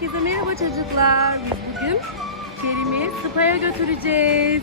Herkese merhaba çocuklar. Biz bugün Kerim'i spa'ya götüreceğiz.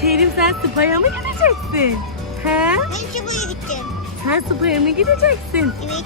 Kerim sen spa'ya mı gideceksin? He? Ben çubuğa gideceğim. Sen spa'ya mı gideceksin? Evet.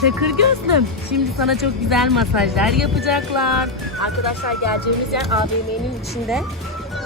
Çakır gözlüm. Şimdi sana çok güzel masajlar yapacaklar. Arkadaşlar geleceğimiz yer AVM'nin içinde.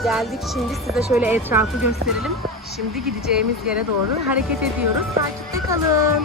Geldik şimdi size şöyle etrafı gösterelim. Şimdi gideceğimiz yere doğru hareket ediyoruz. Takipte kalın.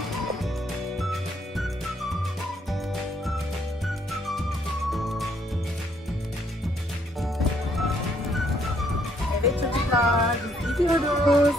Çocuklar biz gidiyoruz.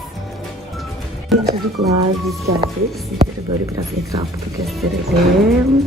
Çocuklar biz geldik. Sizlere böyle biraz etrafı gösterelim.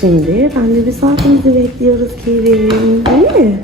Şimdi randevu saatimizi bekliyoruz Kerim. Değil mi?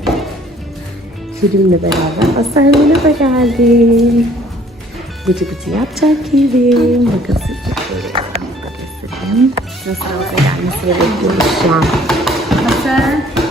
Kerim'le beraber Aselmin'e de geldi. Bıcı bıcı yapacak Kerim. Bakın size şöyle etrafı da göstereyim. Nasıl gelmesini bekliyoruz şu an. Asel.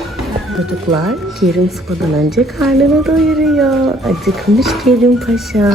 Çocuklar Kerim spadan önce karnını doyuruyor. Acıkmış Kerim Paşa.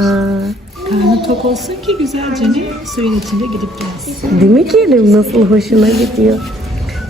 Karnı tok olsun ki güzelce ne suyun içinde gidip gelsin. Değil mi Kerim? Nasıl hoşuna gidiyor?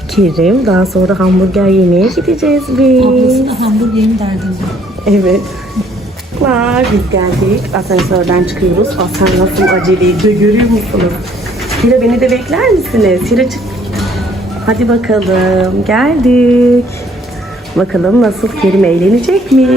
Kerim daha sonra hamburger yemeye gideceğiz biz. Ablası da hamburgerin derdinde. Evet. Var biz geldik. Asansörden çıkıyoruz. Asen nasıl acele ediyor görüyor musunuz? Hira beni de bekler misiniz? Hira çık. Hadi bakalım. Geldik. Bakalım nasıl Kerim eğlenecek mi?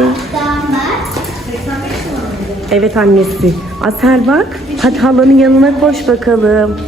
Evet annesi. Asel bak. Hadi halanın yanına koş bakalım.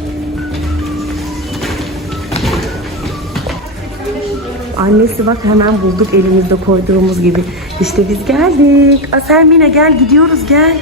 Annesi bak hemen bulduk elimizde koyduğumuz gibi. İşte biz geldik. Asel Mine gel gidiyoruz gel.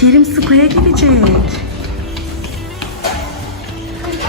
Kerim Spa'ya gidecek.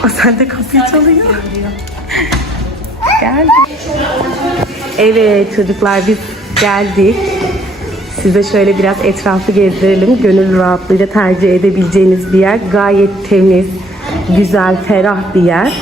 Asel de kapıyı çalıyor. Geldik. Evet çocuklar biz geldik. Size şöyle biraz etrafı gezdirelim. Gönül rahatlığıyla tercih edebileceğiniz bir yer. Gayet temiz, güzel, ferah bir yer.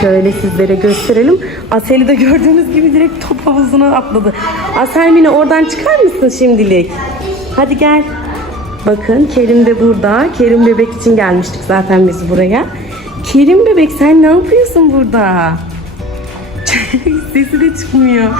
Şöyle sizlere gösterelim. Asel'i de gördüğünüz gibi direkt top havuzuna atladı. Asel Mine oradan çıkar mısın şimdilik? Hadi gel. Bakın Kerim de burada. Kerim bebek için gelmiştik zaten biz buraya. Kerim bebek sen ne yapıyorsun burada? Sesi de çıkmıyor.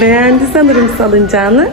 Beğendi sanırım salıncağını.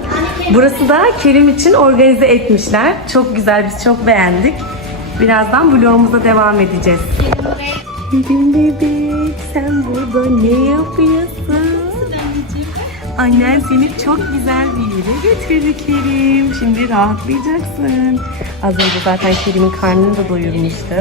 Burası da Kerim için organize etmişler. Çok güzel, biz çok beğendik. Birazdan vlogumuza devam edeceğiz. Kerim bebek, sen burada ne yapıyorsun? Annen seni çok güzel bir yere götürdü Kerim. Şimdi rahatlayacaksın. Az önce zaten Kerim'in karnını da doyurmuştu.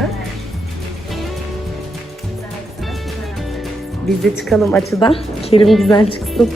Biz de çıkalım açıdan. Kerim güzel çıksın.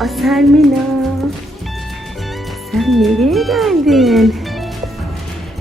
Aselmina. Sen nereye geldin?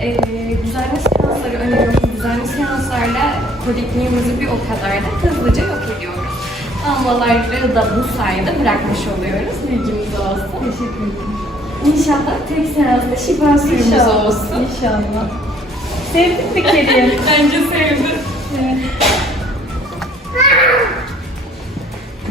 Ee, düzenli seansları öneriyoruz. Düzenli seanslarla kodikliğimizi bir o kadar da hızlıca yok ediyoruz. Damlaları da bu sayede bırakmış oluyoruz. Bilginiz olsun. Teşekkür ederim. İnşallah tek seansta şifa suyumuz olsun. İnşallah. Sevdin mi Kerim? Bence sevdim.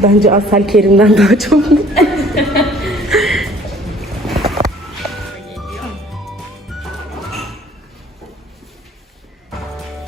Bence Asel Kerim'den daha çok mutlu.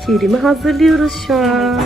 Kerim'i hazırlıyoruz şu an.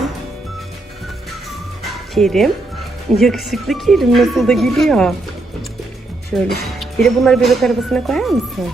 Kerim. Yakışıklı Kerim nasıl da gülüyor. Şöyle. Bir de bunları bebek arabasına koyar mısın?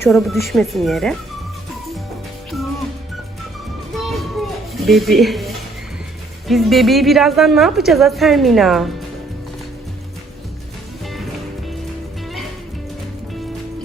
Çorabı düşmesin yere. Bebi. Biz bebeği birazdan ne yapacağız Aselmina?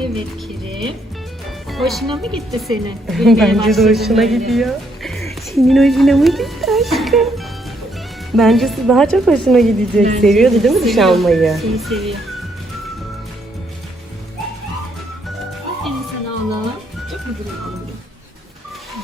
Evet Kerim. Hoşuna mı gitti seni? Bence de hoşuna gidiyor. Senin hoşuna mı gitti aşkım? Bence siz daha çok hoşuna gidecek. Bence Seviyordu de değil mi duş seviyor. almayı? Seni seviyor.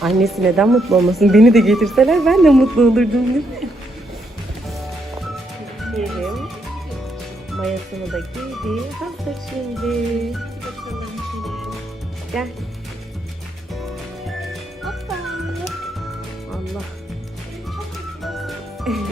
Annesi neden mutlu olmasın? Beni de getirseler ben de mutlu olurdum değil mi? Kerim mayasını da giydi. Hazır şimdi. Gel. Hoppa. Allah.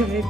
evet.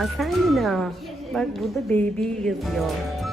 Aselina. Bak burada baby yazıyor.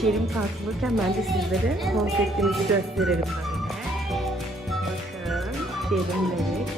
Kerim tartılırken ben de sizlere konseptimizi gösterelim böyle. Bakın Kerim Melek.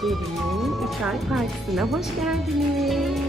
Kerim'in 3 ay partisine hoş geldiniz.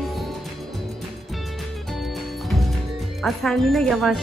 Aselmine yavaş.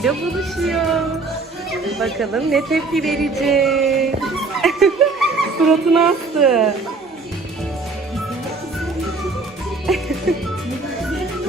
Suyla buluşuyor. Bakalım ne tepki verecek. Suratını astı.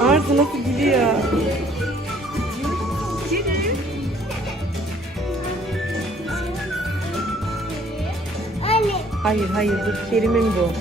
Arzu nasıl gülüyor? Hayır hayır bu Kerim'in bu.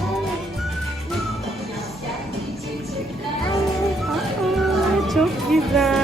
Aa, çok güzel.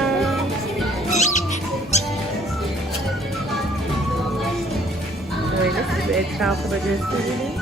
Size etrafı da gösterelim.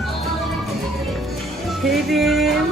Kerim.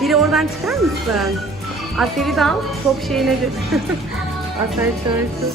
Biri oradan çıkar mısın? Aseli de al. Top şeyine götür. Çağırsın.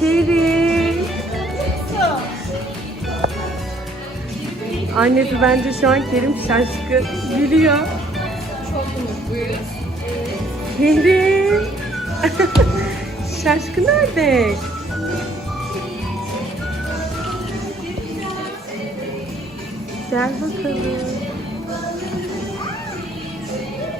Kerim. Annesi bence şu an Kerim şaşkın. Gülüyor. Çok mutluyuz. Kerim. şaşkın ördek. Gel bakalım.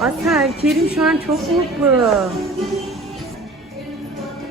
Asel, Kerim şu an çok mutlu.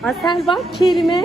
Asel bak Kerim'e.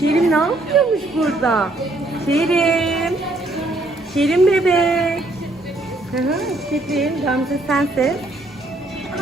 Kerim ne yapıyormuş burada? Kerim. Kerim bebek. Hı hı, Kerim, Gamze sense.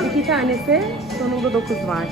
İki tanesi, sonunda dokuz var.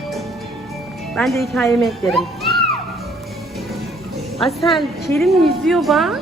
Ben de hikayemi eklerim. Asel, Kerim yüzüyor bak.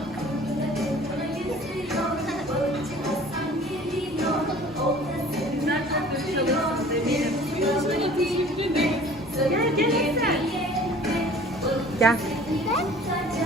Gel.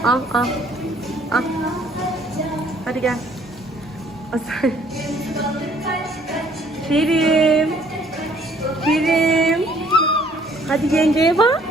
Al al. Al. Hadi gel. Asel. Kerim. Hadi yengeye bak.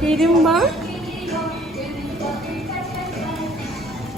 Kerim bak.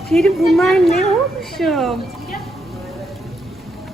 Kerim bunlar ne olmuşum?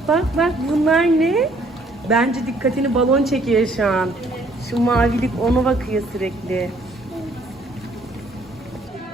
Bak bak bunlar ne? Bence dikkatini balon çekiyor şu an. Şu mavilik ona bakıyor sürekli.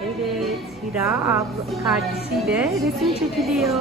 Evet, Hira abla, kardeşiyle resim çekiliyor.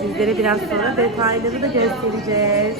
Sizlere biraz sonra detayları da göstereceğiz.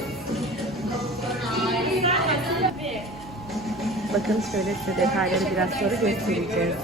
Bakın şöyle size detayları biraz sonra göstereceğiz.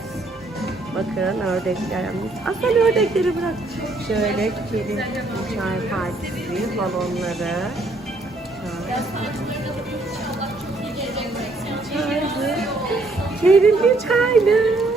Bakın ördeklerimiz. Asıl ördekleri bırak. Şöyle kedi çay partisi, balonları. Kerim üç aylık.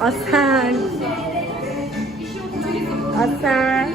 Asel. Asel.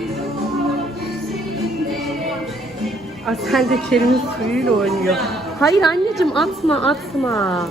Asel de Kerim'in suyuyla oynuyor. Hayır anneciğim atma atma.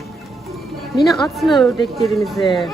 Mine atma ördeklerimizi.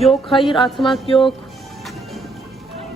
Yok hayır atmak yok.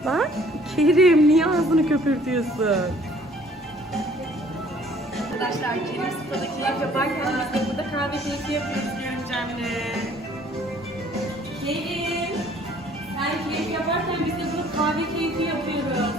Bak Kerim niye ağzını köpürtüyorsun? Arkadaşlar Kerim stada keyif yaparken biz de burada kahve keyfi yapıyoruz Yöntem'le. Kerim, sen keyif yaparken biz de burada kahve keyfi yapıyoruz.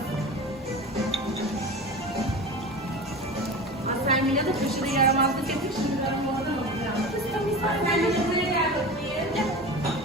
Asel Mila da köşede yaramazlık yapıyor. Şimdi ben oradan alacağım. Kızım Asel Mila buraya gel bakayım. Gel.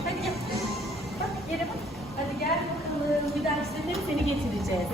Hadi gel. Bak yere bak. Hadi gel bakalım. Bir dahaki sefere seni getireceğiz.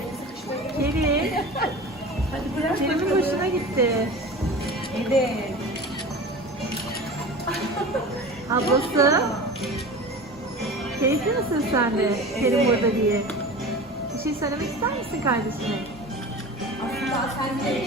Kerim. Hadi bırak Kerim'in hoşuna gitti. Evet. Ablası. Keyifli misin sen de? Kerim burada diye. Bir şey söylemek ister misin kardeşine? Aslında sen de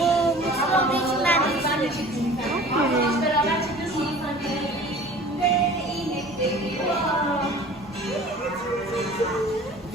O mutlu olduğu için ben de çekeyim. Aferin. Beraber çekiyorsun.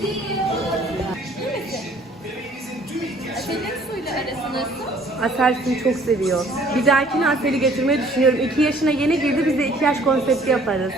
İyi Nasıl? Asel seni çok seviyor. Bir dahakine Asel'i getirmeyi düşünüyorum. 2 yaşına yeni girdi. Biz de 2 yaş konsepti yaparız.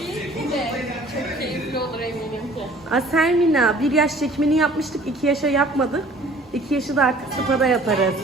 İyi de çok keyifli olur eminim ki. Asel Mina 1 yaş çekimini yapmıştık. 2 yaşa yapmadık. 2 yaşı da artık spada yaparız.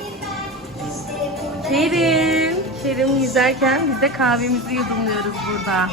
Kerim. Kerim yüzerken biz de kahvemizi yudumluyoruz burada.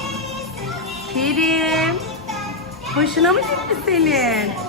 Kerim. Hoşuna mı gitti senin?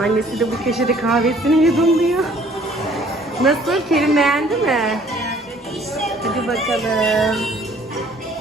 Annesi de bu köşede kahvesini yudumluyor. Nasıl? Kerim beğendi mi? Hadi bakalım.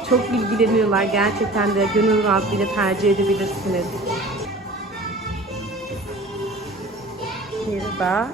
Çok bilgileniyorlar gerçekten de gönül rahatlığıyla tercih edebilirsiniz. Da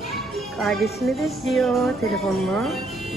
kardeşini bekliyor telefonla.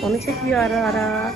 Onu çekiyor ara ara.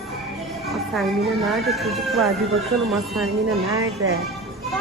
Aselmina nerede çocuk var bir bakalım Aselmina nerede?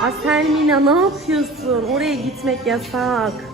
Aselmina ne yapıyorsun? Oraya gitmek yasak.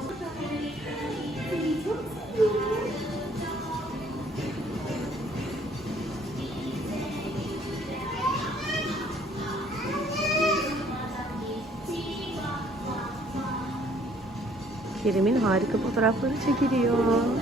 Kerim'in harika fotoğrafları çekiliyor.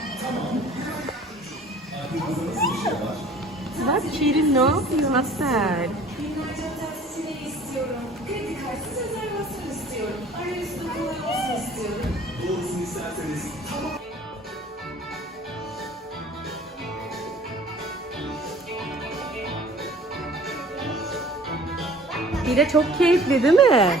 De çok keyifli değil mi?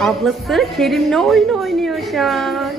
Ablası Kerim'le oyun oynuyor şu an.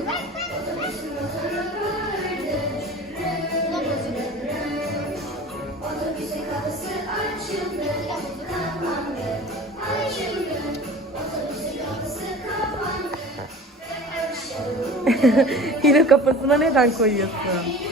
Yine kafasına neden koyuyorsun?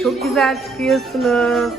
Çok güzel çıkıyorsunuz.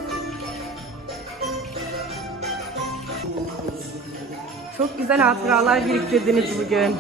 Çok güzel hatıralar biriktirdiniz bugün.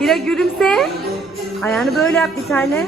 Hira gülümse. Ayağını böyle yap bir tane.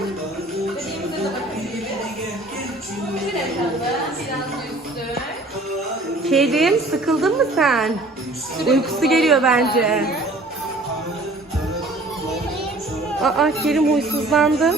Kerim sıkıldın mı sen? Uykusu geliyor bence. Aa Kerim huysuzlandı.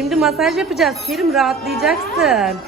Şimdi masaj yapacağız. Kerim rahatlayacaksın.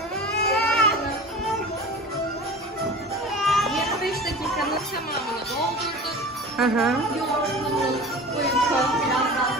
25 dakikanın tamamını doldurduk. Hı hı. Yorgunluk, uyku, biraz daha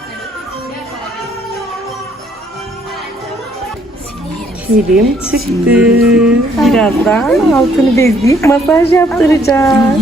Kerim çıktı. Birazdan altını bezleyip masaj yaptıracağız.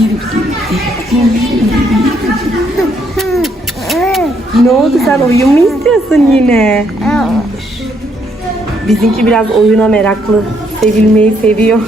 ne oldu sen oyun mu istiyorsun yine? Bizimki biraz oyuna meraklı. Sevilmeyi seviyor.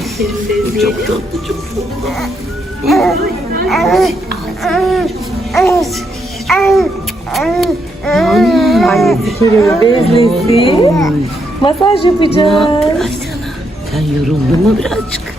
Annesi Kerim'i bezlesin. Masaj yapacağız. Sen yoruldun mu birazcık?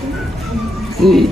Evet.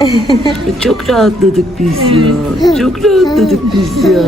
Çok rahatladık biz ya. Çok rahatladık biz ya.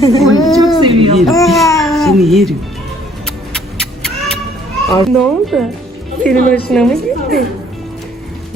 Seni çok seviyorum. Seni yerim. Ne oldu? Senin hoşuna mı gitti?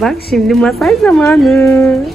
Bak şimdi masaj zamanı.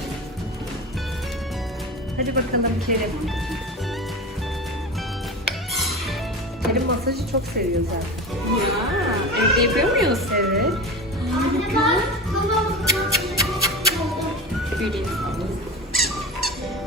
Hadi bakalım Kerim. Kerim masajı çok seviyor zaten. Ya, evde yapıyor muyuz? Evet. Göreyim.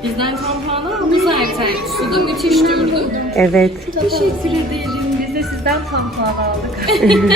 Bizden tampon aldı zaten. Su da müthiş durdu. Evet. Teşekkür ederim. Biz de sizden tampon aldık.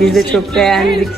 Biz de çok beğendik.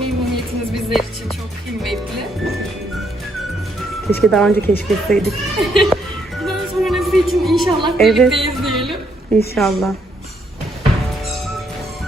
Memnuniyetiniz bizler için çok kıymetli. Keşke daha önce keşfetseydik. Bundan sonrası için inşallah Evet. birlikteyiz diyelim. İnşallah.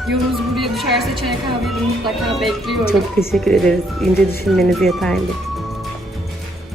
Yolunuz buraya düşerse çay kahve de mutlaka bekliyorum. Çok teşekkür ederiz. İnce düşünmeniz yeterli.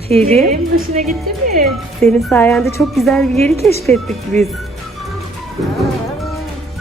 Kerim, Benim hoşuna gitti mi? senin sayende çok güzel bir yeri keşfettik biz.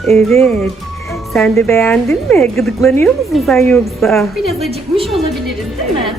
Evet. Sen de beğendin mi? Gıdıklanıyor musun sen yoksa? Biraz acıkmış olabiliriz değil mi?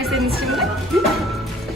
İsterseniz şimdi.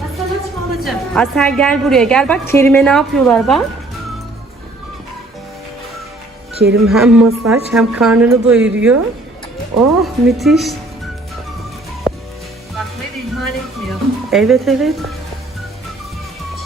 Masal açma alacağım. Asel gel buraya gel bak Kerim'e ne yapıyorlar bak. Kerim hem masaj hem karnını doyuruyor. Oh müthiş. Bakmayı da ihmal etmiyor. Evet evet.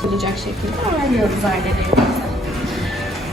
olacak şekilde ayarlıyoruz ailelerimizi.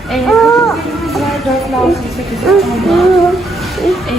Ee, paketlerimiz var. 4 6 8 10 Ee,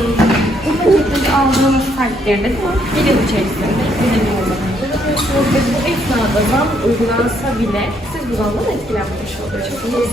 bu paketleri aldığımız takdirde bir yıl içerisinde ödemenizi yapıyorsunuz ve bu esnada zam uygulansa bile siz bu zamdan etkilenmemiş oluyorsunuz.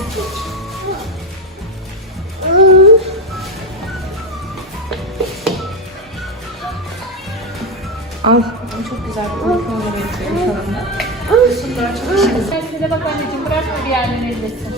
Al. Çok güzel bir uyku onu bekliyorum şu anda. Çok şık. bak anneciğim bırakma bir yerlere ellesin.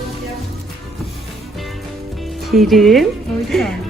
Kerim.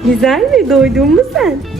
Güzel mi? Doydun mu sen?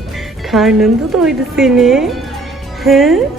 Karnın da doydu seni. He?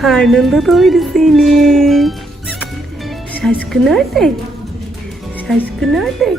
Karnın da doydu senin. Şaşkın nerede? Şaşkın nerede?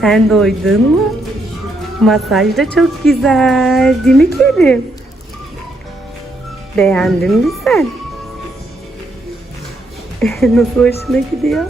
Sen doydun mu? Masaj da çok güzel. Değil mi Kerim? Beğendin mi sen? Nasıl hoşuna gidiyor?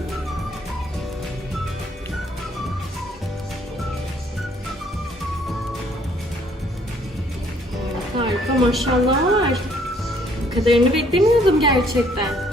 Maşallah var. Bu kadarını beklemiyordum gerçekten.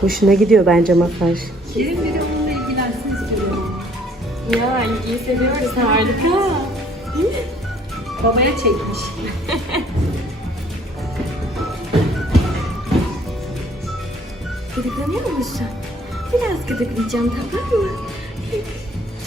Hoşuna gidiyor bence masaj. Kerim biri onunla ilgilensin istiyorum. Ya ilgiyi seviyoruz harika. Babaya çekmiş. Gıdıklanıyor musun? Biraz gıdıklayacağım tamam mı?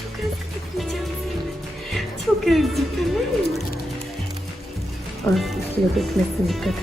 Çok az gıdıklayacağım seni. Çok azıcık tamam mı? Az üstüne dökmesin dikkat.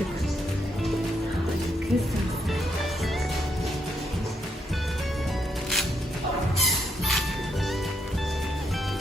Kızım.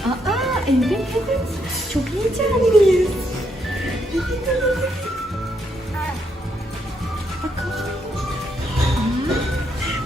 Aa evet evet. Çok heyecanlıyız. Evet evet. Bakalım.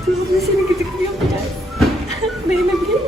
Bu abla seni gıdıklıyor biraz. Dayanabilir?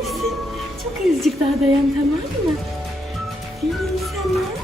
Çok azıcık daha dayan tamam mı? Aferin sana. Aferin.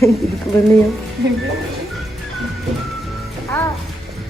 Gıdıklanıyor.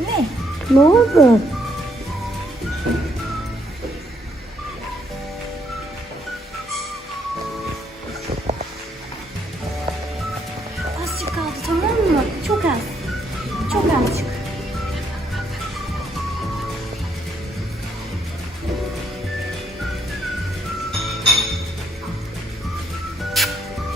Ne? Ne oldu?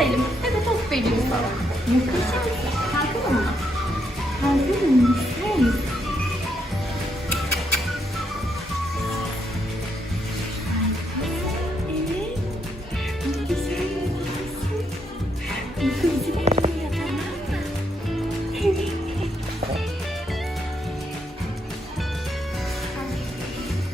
Tut elimi. Evet aferin sana. Yakışırsın. Kalkalım mı? Kalkalım mı?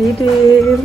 Kerim.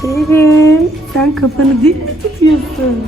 Kerim. Sen kafanı dik mi tutuyorsun?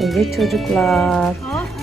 Evet çocuklar.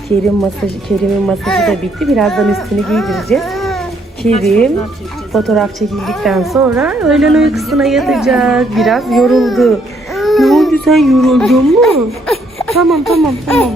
Kerim masajı, Kerim'in masajı da bitti. Birazdan üstünü giydireceğiz. Kerim fotoğraf çekildikten sonra öğlen uykusuna yatacak. Biraz yoruldu. Ne oldu sen yoruldun mu? Tamam tamam tamam.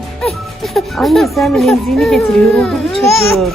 Anne sen de emziğini getir. Yoruldu bu çocuk.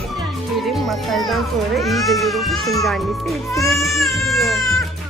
Kerim masajdan sonra iyice yoruldu. Şimdi annesi elbiselerini giydiriyor.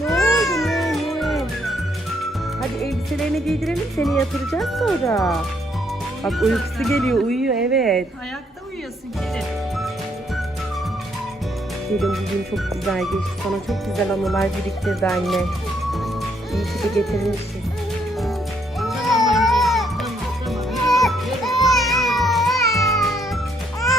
Ne oldu ne ne? Hadi elbiselerini giydirelim seni yatıracağız sonra. Bak uykusu geliyor uyuyor evet. Ayakta uyuyorsun Kerim. Kerim bugün çok güzel geçti. Sana çok güzel anılar biriktirdi anne. İyi ki de getirmişsin.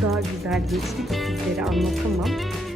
Kadar güzel geçti ki sizlere anlatamam.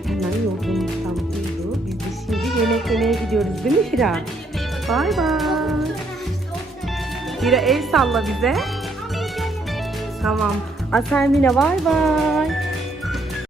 Hemen yorgunluktan uyudu. Biz de şimdi yemek yemeye gidiyoruz değil mi Fira? Bay bay. Fira el salla bize. Tamam. Aselmine bay bay.